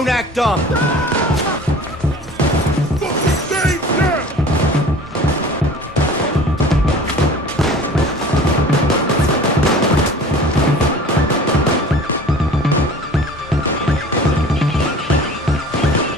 Don't act dumb.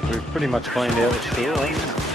We've pretty much cleaned out the store. haven't?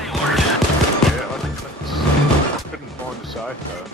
Yeah, I. Couldn't find the safe though.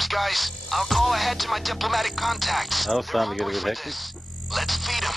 Snatching all those gems, guys. I'll call ahead to my diplomatic contacts. That was starting to get a They're bit hungry hectic. Let's feed them.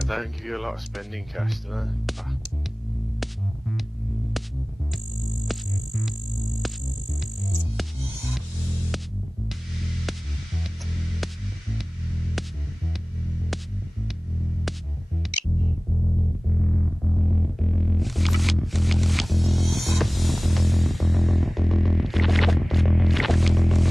They don't give you a lot of spending cash, do they? Ah.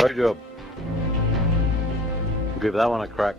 Great job. Give that one a crack.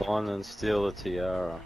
Find and steal the tiara.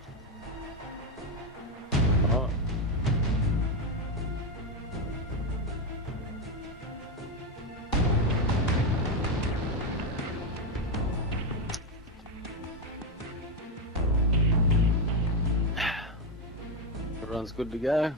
Everyone's good to go.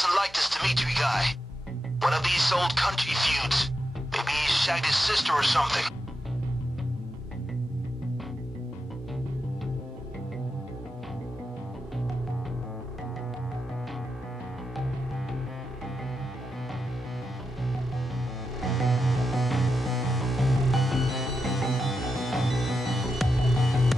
Doesn't like this Dimitri guy. One of these old country feuds. Maybe he shagged his sister or something.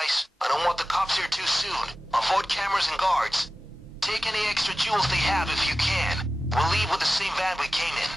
Guys. I don't want the cops here too soon. Avoid cameras and guards. Take any extra jewels they have if you can. We'll leave with the same van we came in.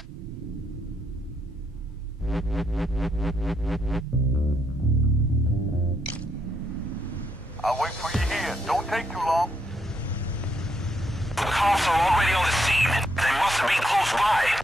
I'll wait for you here. Don't take too long. The cops are already on the scene. They must have been close by.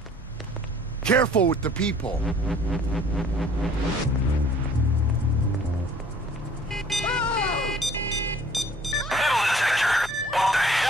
Careful with the people.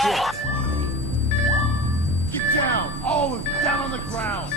Hell? Get down! All of you, down on the ground!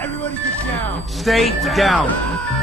Everybody get down! Stay down.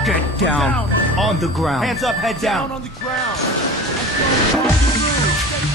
Get down. Down. On the ground. Hands up, head down! down. on the ground! Stay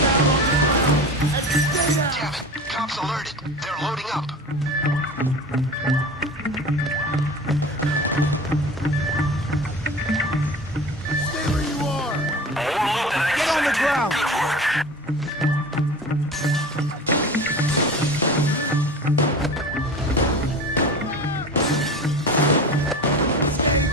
down on the ground! And stay down! Damn it. Cops alerted. They're loading up.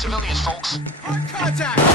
civilians, folks. Hard contact!